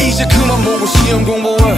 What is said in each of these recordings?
이제 그만 보고 시험 공부해.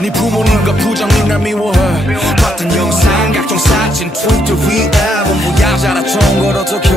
네 부모님과 부장님 날 미워해. 봤던 영상 각종 사진 트위터 위 앨범 뭐 부야자라 총걸 어떡해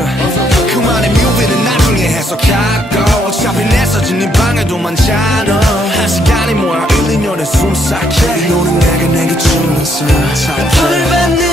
그만의 뮤비는 나중에 해석하고 어차피 내 사진 네 방에도 많잖아 한 시간이 뭐야? 1, 2년에 숨 삭혀 이 노래 내가 내게 주면서 벌받는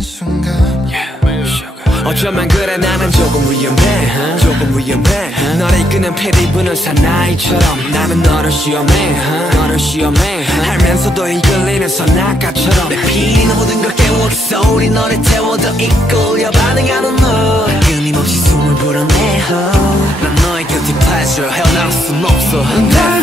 듣게 된 순간. 어쩌면 그래 나는 조금 위험해 조금 위험해 너를 이끄는 피리 부는 사나이처럼 나는 너를 시험해 너를 시험해 알면서도 이끌리는 선악가처럼 내 피는 모든 걸 깨워 그 소리 너를 태워 더 이끌려 반응하는 너. 끊임없이 숨을 불어내 난 너의 guilty pleasure 헤어나올 순 없어? 널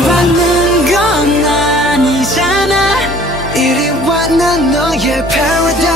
받는 건 아니잖아. 이리 와난 너의 paradise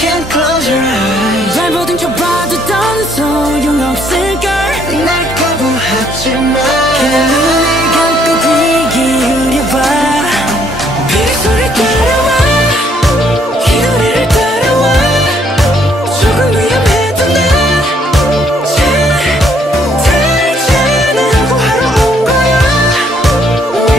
Can't close your eyes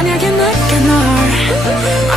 만약에 내가 널